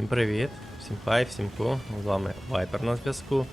Всім привіт, всім хай, всім ку. З вами Вайпер на зв'язку.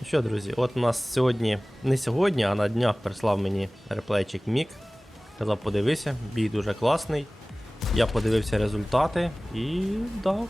Ну що, друзі, от у нас сьогодні, не сьогодні, а на днях прислав мені реплейчик Мік. Казав, подивися, бій дуже класний. Я подивився результати і дав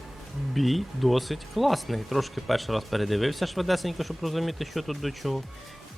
бій досить класний. Трошки перший раз передивився швидесенько, щоб розуміти, що тут до чого.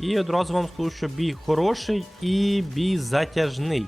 І одразу вам скажу, що бій хороший і бій затяжний.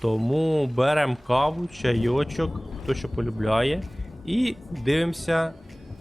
Тому беремо каву, чайочок, хто що полюбляє. І дивимося,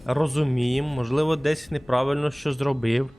розуміємо, можливо, десь неправильно що зробив.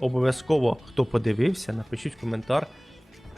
Обов'язково, хто подивився, напишіть коментар.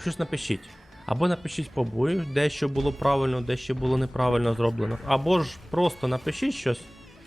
Щось напишіть. Або напишіть побою, де що було правильно, де що було неправильно зроблено. Або ж просто напишіть щось,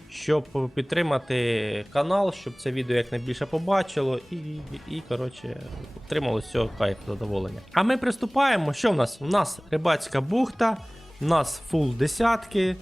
щоб підтримати канал, щоб це відео якнайбільше побачило, і, і, і коротше, отримало з цього кайф задоволення. А ми приступаємо. Що в нас? У нас рибацька бухта, у нас фул десятки.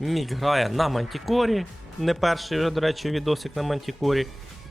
Мік грає на Мантікорі. Не перший вже, до речі, відосик на Мантікорі.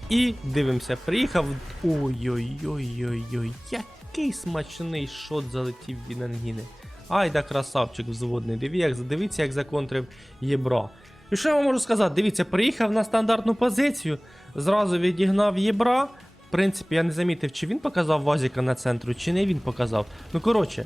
І дивимося, приїхав. Ой-ой-ой-ой-ой, який смачний шот залетів від ангіни. Айда красавчик взводний. Диві, як, дивіться, як законтрив єбра. І що я вам можу сказати? Дивіться, приїхав на стандартну позицію, зразу відігнав єбра. В принципі, я не замітив, чи він показав вазіка на центру, чи не він показав. Ну, коротше,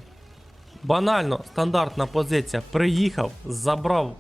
банально, стандартна позиція. Приїхав, забрав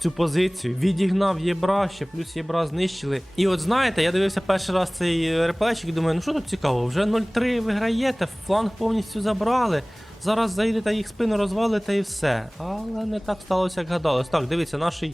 цю позицію, відігнав єбра, ще плюс єбра знищили. І от знаєте, я дивився перший раз цей реплейчик і думаю, ну що тут цікаво, вже 0-3 виграєте, фланг повністю забрали. Зараз заїдете їх спину розвалите і все. Але не так сталося, як гадалось. Так, дивіться, наш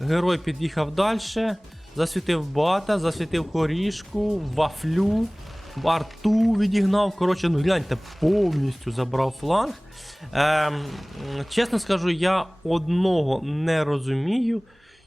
герой під'їхав далі, засвітив бата, засвітив хорішку, вафлю. Арту відігнав. Коротше, ну гляньте, повністю забрав фланг. Ем, чесно скажу, я одного не розумію,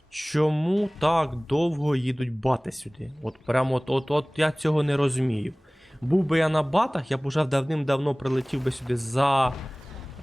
чому так довго їдуть бати сюди. От прямо от, от, от я цього не розумію. Був би я на батах, я б уже давним-давно прилетів би сюди за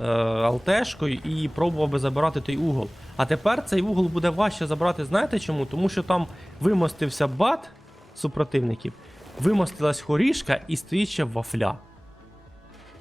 е, алтешкою і пробував би забирати той угол. А тепер цей угол буде важче забрати, знаєте чому? Тому що там вимостився бат супротивників, вимостилась хорішка і стоїть ще вафля.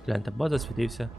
Гляньте, бат засвітився.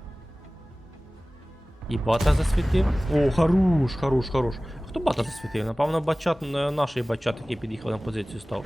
І бата засвітив. О, хорош, хорош, хорош. Хто бата засвітив? Напевно, бачат, е, наш бачат, який під'їхав на позицію став.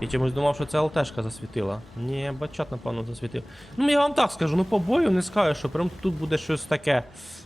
Я чомусь думав, що це ЛТшка засвітила. Ні, бачат, напевно, засвітив. Ну, я вам так скажу, ну по бою не скажу, що прям тут буде щось таке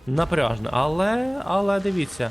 напряжне. Але, але дивіться.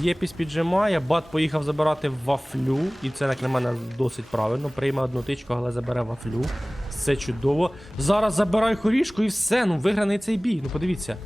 Єпіс піджимає, бат поїхав забирати вафлю, і це, як на мене, досить правильно. Прийме одну тичку, але забере вафлю. Все чудово. Зараз забирай хорішку і все, ну виграний цей бій. Ну подивіться.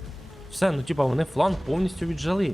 Все, ну типа вони фланг повністю віджали.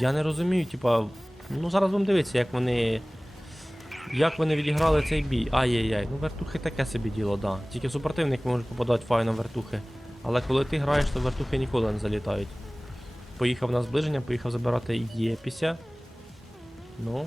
Я не розумію, типа. Ну зараз будемо дивитися, як вони. Як вони відіграли цей бій. Ай-яй-яй. Ну вертухи таке собі діло, да. Тільки супротивники можуть попадати файно вертухи. Але коли ти граєш, то вертухи ніколи не залітають. Поїхав на зближення, поїхав забирати Єпіся. Ну.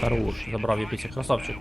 Хорош, забрав Єпіся, красавчик.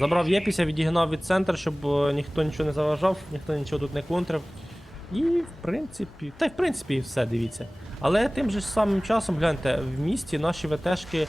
Забрав Єпіся, відігнав від центру, щоб е, ніхто нічого не заважав, ніхто нічого тут не контрив. І в принципі. Та й в принципі і все, дивіться. Але тим же самим часом, гляньте, в місті наші ВТшки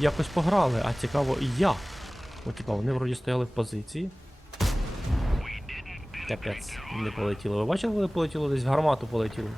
якось пограли, а цікаво і як. О, типа, вони вроді стояли в позиції. Капець, не полетіло. Ви бачили, коли полетіло? Десь в гармату полетіло.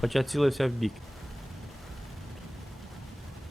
Хоча цілився в бік.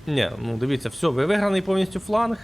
Ні, ну дивіться, все, ви виграний повністю фланг.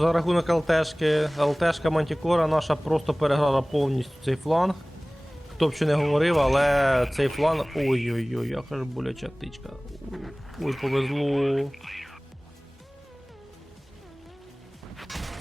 За рахунок ЛТшки. ЛТшка Мантікора наша просто переграла повністю цей фланг. Хто б що не говорив, але цей фланг. Ой-ой-ой, яка ж боляча тичка. Ой, повезло.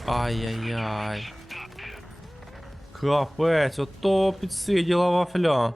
Ай-яй-яй. Капець, ото підсиділа вафля.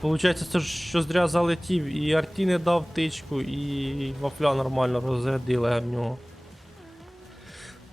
Получається, це ж що зря залетів, і Арті не дав тичку, і вафля нормально розрядила в нього.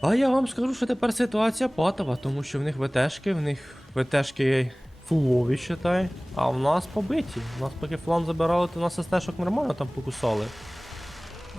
А я вам скажу, що тепер ситуація патова, тому що в них ВТшки, в них ВТшки фулові, считай, а в нас побиті. У нас поки флан забирали, то нас СТшок нормально там покусали.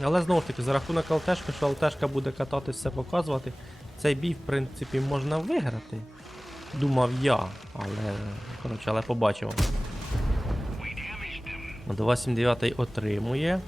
Але знову ж таки, за рахунок ЛТшки, що ЛТшка буде кататись, все показувати, цей бій, в принципі, можна виграти. Думав я, але. Коротше, але побачив. 279 отримує.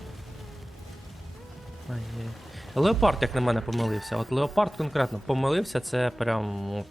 Леопард, як на мене, помилився. От Леопард конкретно помилився, це прям от.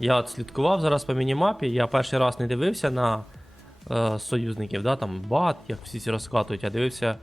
Я от слідкував зараз по мінімапі, я перший раз не дивився на е, союзників, да, там бат, як всі ці розкатують, а дивився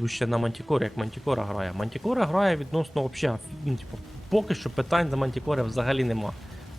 дужче на Мантікорі, як Мантікора грає. Мантікора грає відносно вообще, ну, типу, поки що питань за Мантікори взагалі нема.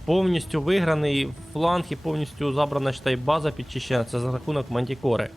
Повністю виграний фланг і повністю забрана считай, база підчищена. Це за рахунок Мантікори.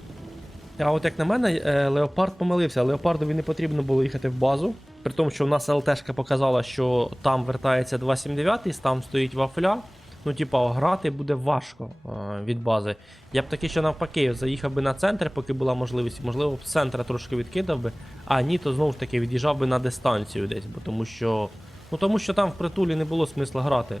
А от як на мене, е, Леопард помилився. Леопардові не потрібно було їхати в базу. При тому, що в нас ЛТшка показала, що там вертається 279, там стоїть вафля. Ну, типа, грати буде важко е, від бази. Я б таки ще навпаки заїхав би на центр, поки була можливість. Можливо, б з центра трошки відкидав би, а ні, то знову ж таки від'їжджав би на дистанцію десь, бо тому що. Ну тому що там в притулі не було смисла грати.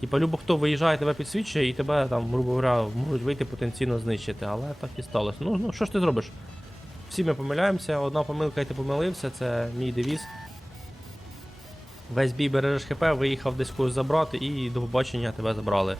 Типа, любо хто виїжджає, тебе підсвічує і тебе там, грубо говоря, можуть вийти потенційно знищити, але так і сталося. Ну, ну що ж ти зробиш? Всі ми помиляємося, одна помилка і ти помилився, це мій девіз. Весь бій бережеш ХП, виїхав десь когось забрати і до побачення тебе забрали.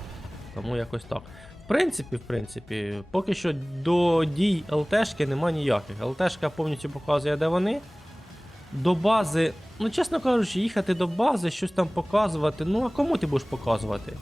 Тому якось так. В принципі, в принципі, поки що до дій ЛТшки нема ніяких. ЛТшка повністю показує, де вони. До бази, ну чесно кажучи, їхати до бази, щось там показувати. Ну а кому ти будеш показувати?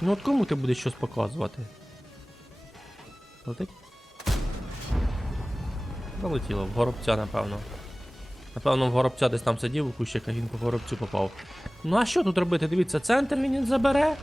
Ну от кому ти будеш щось показувати? Летить? Залетіло, в горобця, напевно. Напевно, в горобця десь там сидів у кущиках, він по горобцю попав. Ну а що тут робити? Дивіться, центр він забере.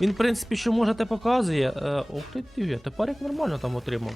Він, в принципі, що може, те показує. Е, ох ти ти, тепер як нормально там отримав.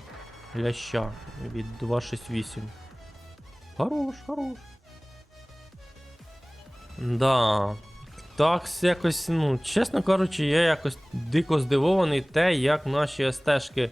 Ляща від 268. Хорош, хорош. Да. Так, якось, ну, чесно кажучи, я якось дико здивований те, як наші СТшки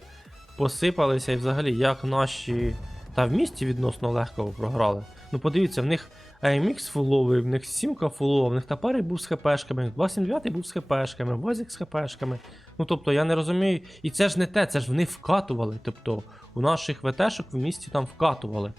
посипалися і взагалі як наші. Та в місті відносно легко програли. Ну подивіться, в них AMX фуловий, в них сімка фулова, в них тапарик був з хпшками, 279 був з хпшками, Возік з хпшками. Ну тобто я не розумію. І це ж не те, це ж вони вкатували. Тобто у наших ВТшок в місті там вкатували.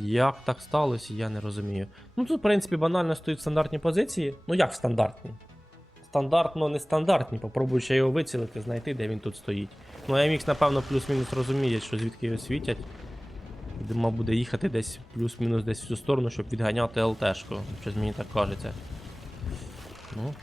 Як так сталося, я не розумію. Ну тут, в принципі, банально стоїть в стандартній позиції. Ну як в стандартній? Стандартно нестандартні. Попробую ще його вицілити, знайти, де він тут стоїть. Ну, AMX, напевно, плюс-мінус розуміє, що звідки його світять. Дима буде їхати десь плюс-мінус десь в цю сторону, щоб відганяти ЛТшку. Щось мені так кажеться. Ну.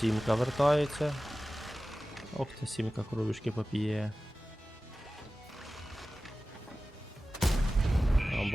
Сімка вертається. Ох, ця сімка кровішки поп'є.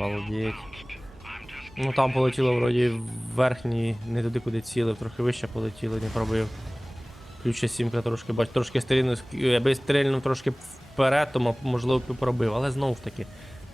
Обалдеть. Ну там полетіло вроді верхній, не туди куди цілив, трохи вище полетіло, не пробив. Ключа сімка трошки, бач, трошки стрільнув, аби стрільнув трошки вперед, то можливо пробив. Але знову ж таки,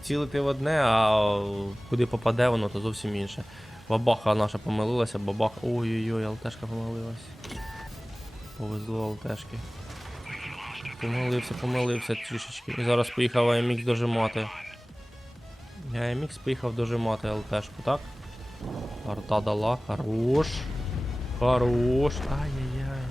цілити в одне, а куди попаде воно, то зовсім інше. Бабаха наша помилилася, бабаха. Ой-ой-ой, ЛТшка помилилась. Повезло ЛТшки. Помилився, помилився трішечки. І зараз поїхав AMX дожимати. AMX поїхав дожимати ЛТшку, так? Арта дала, хорош. Хорош. Ай-яй-яй.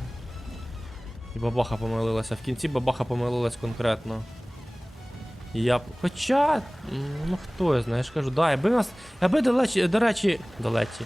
І бабаха помилилася. В кінці бабаха помилилась конкретно. Я б. Хоча. Ну хто я знає, я ж кажу, да, аби нас. Аби до речі, до речі. Далечі.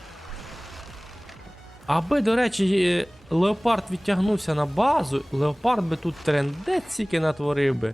Аби, до речі, е, Леопард відтягнувся на базу, Леопард би тут трендець тільки натворив би.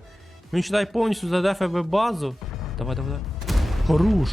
Він считай повністю задефив би базу. Давай, давай, давай. Хорош.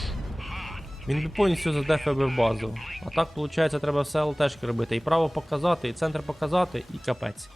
Він би повністю задефив базу. А так, виходить, треба все ЛТшки робити. І право показати, і центр показати, і капець.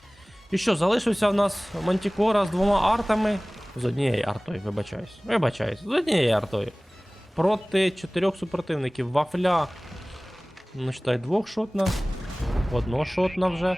І що, залишився в нас Мантікора з двома артами. З однією артою, вибачаюсь. Вибачаюсь, з однією артою. Проти чотирьох супротивників. Вафля. Ну, читай, двох шотна. Одно шотна вже.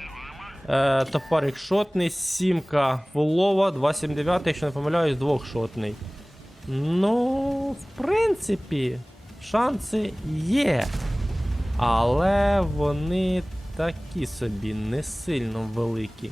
Е, топарик шотний, сімка фулова, 279, якщо не помиляюсь, двох шотний. Ну, в принципі, шанси є. Але вони такі собі не сильно великі.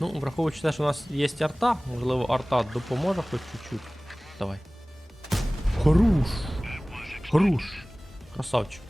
Ну, враховуючи те, що у нас є арта, можливо, арта допоможе хоч чуть-чуть. Давай. Хорош. Хорош. Красавчик.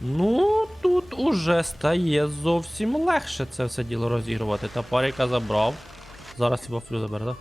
Ну, тут уже стає зовсім легше це все діло розігрувати. Та паріка забрав. Зараз і вафлю забере, так?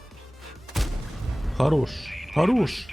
Хорош. Хорош.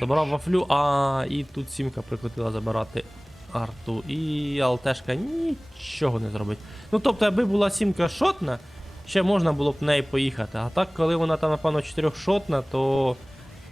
Забрав вафлю, а і тут сімка прикрутила забирати арту. І алтешка нічого не зробить. Ну тобто, аби була сімка шотна, ще можна було б в неї поїхати. А так, коли вона там, напевно, чотирьохшотна, то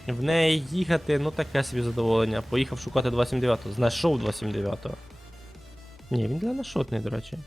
В неї їхати, ну таке собі задоволення. Поїхав шукати 279-го. Знайшов 279-го. Ні, він для нашотний, до речі.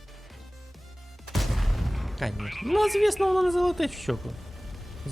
Конечно. Ну, звісно, воно не залетить в щоку.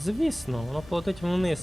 Звісно, воно полетить вниз.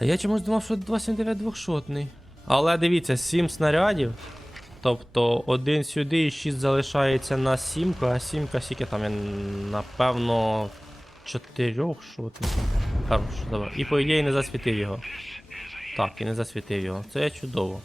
А я чомусь думав, що 279 двохшотний. Але дивіться, 7 снарядів. Тобто один сюди і 6 залишається на сімку, а сімка скільки там, я, напевно, 4 шотний. Хорош, добре. І по ідеї не засвітив його. Так, і не засвітив його. Це є чудово.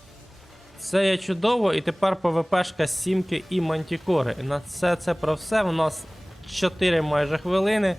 Це є чудово, і тепер ПВПшка сімки і мантікори. На це це про все. У нас 4 майже хвилини,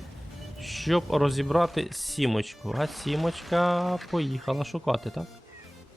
щоб розібрати сімочку. А сімочка поїхала шукати, так?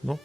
Ну.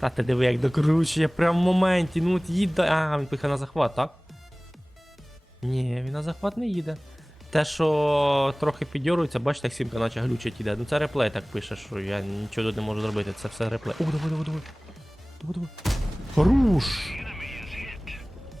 Та ти диви, як докручує прям в моменті. Ну от їде. А, він поїхав на захват, так? Ні, він на захват не їде. Те, що трохи піддьорується, бачите, як сімка наче глючить іде. Ну це реплей так пише, що я нічого тут не можу зробити, це все реплей. О, давай, давай, давай. Давай, давай. Хорош!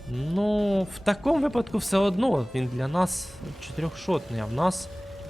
Ну, в такому випадку все одно він для нас чотирьохшотний, а в нас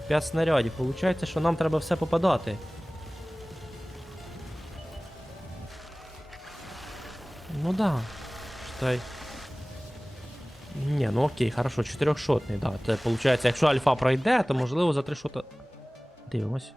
5 снарядів. Получається, що нам треба все попадати. Ну да. Считай. Не, ну окей, хорошо, чотирьохшотний, да. Це виходить, якщо альфа пройде, то можливо за три шота. Дивимось.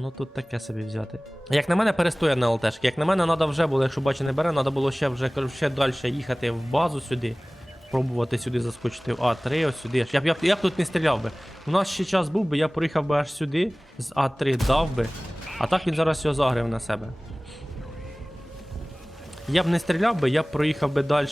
Ну тут таке собі взяти. Як на мене, перестоя на ЛТшки. Як на мене, треба вже було, якщо бачу не бере, треба було ще вже ще далі їхати в базу сюди. Пробувати сюди заскочити в А3, ось сюди. Я б, я, я б тут не стріляв би. У нас ще час був би, я проїхав би аж сюди, з А3 дав би. А так він зараз його загрив на себе. Я б не стріляв би, я б проїхав би далі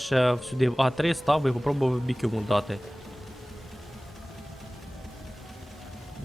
сюди в А3, став би і попробував бік йому дати.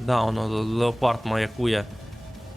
Да, воно леопард маякує.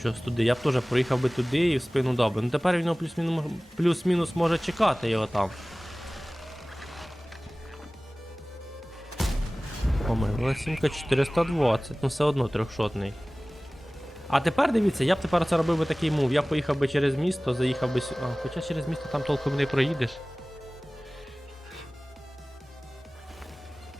Щось туди. Я б теж проїхав би туди і в спину дав би. Ну тепер він плюс-мінус плюс-мінус може чекати його там. Помилила сімка 420, ну все одно трьохшотний. А тепер дивіться, я б тепер це робив би такий мув. Я поїхав би через місто, заїхав би сю- А, хоча через місто там толком не проїдеш.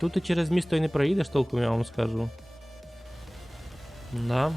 Тут і через місто і не проїдеш толком, я вам скажу. Да.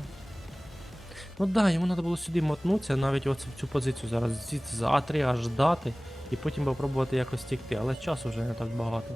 Ну да, йому треба було сюди мотнутися, навіть оце в цю позицію зараз звідси за А3 аж дати, і потім попробувати якось тікти, але часу вже не так багато.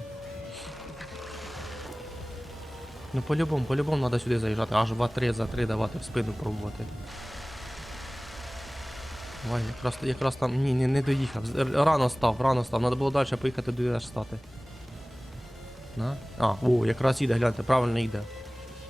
Ну по-любому, по-любому треба сюди заїжджати, аж в А3 за 3 давати в спину пробувати. Давай, якраз, якраз там. Ні, не, не доїхав. Рано став, рано став. Треба було далі поїхати туди аж стати. На? А, о, якраз їде, гляньте, правильно йде.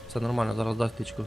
Все нормально, зараз дасть тичку.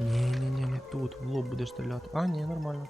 Ні, ні, ні, не тут, в лоб будеш стріляти. А, ні, нормально.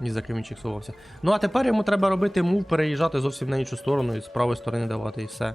Ні, за камінчик сховався. Ну а тепер йому треба робити мув, переїжджати зовсім на іншу сторону і з правої сторони давати і все.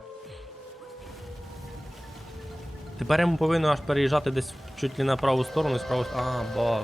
Тепер йому повинно аж переїжджати десь чуть ли на праву сторону і з правої сторони. А, ба...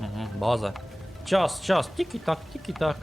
Угу, база. Час, час, тільки так, тільки так.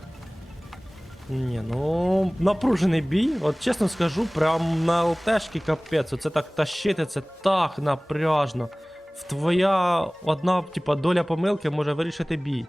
Ні, ну напружений бій. От чесно скажу, прям на ЛТшки капець. Оце так тащити, це так напряжно. В твоя одна, типа, доля помилки може вирішити бій.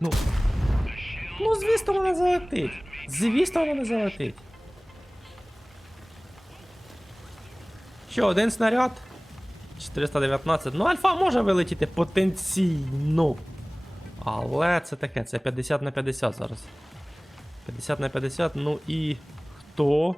Ну. Ну, звісно, вона залетить. Звісно, вона залетить. Що, один снаряд? 419. Ну, альфа може вилетіти потенційно. Але це таке, це 50 на 50 зараз. 50 на 50, ну і хто?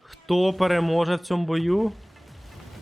Хто переможе в цьому бою?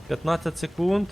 15 секунд.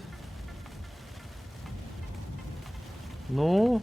Ну.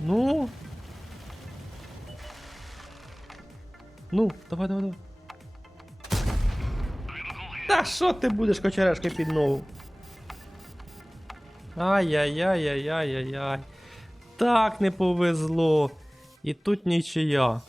Ну. Ну, давай, давай, давай. Та що ти будеш кочерешки під ногу? Ай-яй-яй-яй-яй-яй. Так не повезло. І тут нічия.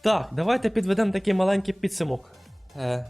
Так, давайте підведемо такий маленький підсумок. Е,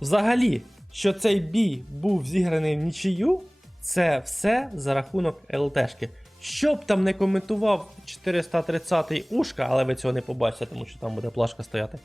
взагалі, що цей бій був зіграний в нічию, це все за рахунок ЛТшки. Що б там не коментував 430-й ушка, але ви цього не побачите, тому що там буде плашка стояти.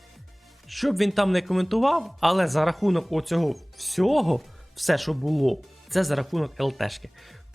Що б він там не коментував, але за рахунок оцього всього, все, що було, це за рахунок ЛТшки.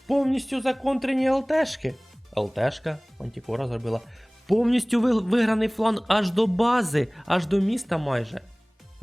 Повністю законтрені ЛТшки. ЛТшка, Мантікора зробила. Повністю виграний фланг аж до бази, аж до міста майже.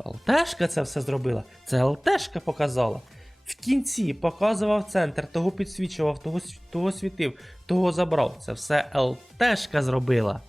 ЛТшка це все зробила. Це ЛТшка показала. В кінці показував центр, того підсвічував, того, того світив, того забрав. Це все ЛТшка зробила.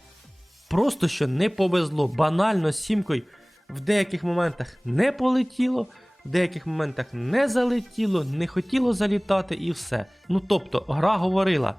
Просто що не повезло. Банально з сімкою в деяких моментах не полетіло, в деяких моментах не залетіло, не хотіло залітати і все. Ну тобто, гра говорила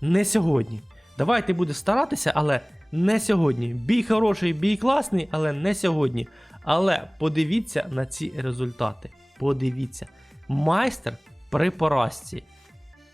не сьогодні. Давайте буде старатися, але не сьогодні. Бій хороший, бій класний, але не сьогодні. Але подивіться на ці результати. Подивіться. Майстер при поразці.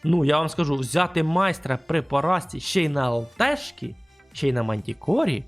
Ну, я вам скажу, взяти майстра при поразці ще й на ЛТшки, ще й на Мантікорі.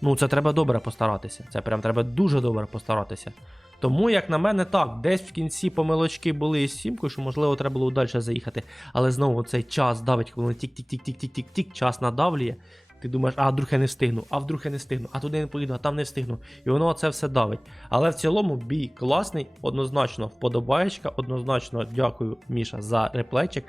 Ну, це треба добре постаратися. Це прям треба дуже добре постаратися. Тому, як на мене, так, десь в кінці помилочки були із сімкою, що можливо треба було далі заїхати. Але знову цей час давить, коли тік-тік-тік-тік-тік-тік-тік, час надавлює. Ти думаєш, а вдруг я не встигну, а вдруг я не встигну, а туди не поїду, а там не встигну. І воно це все давить. Але в цілому бій класний, однозначно вподобаєчка, однозначно дякую, Міша, за реплейчик.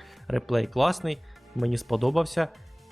Реплей класний, мені сподобався.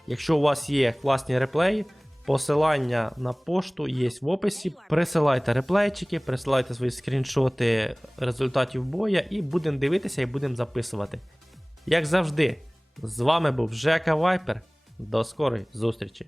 Якщо у вас є класні реплеї, посилання на пошту є в описі. Присилайте реплейчики, присилайте свої скріншоти результатів боя і будемо дивитися і будемо записувати. Як завжди, з вами був Жека Вайпер. До скорої зустрічі!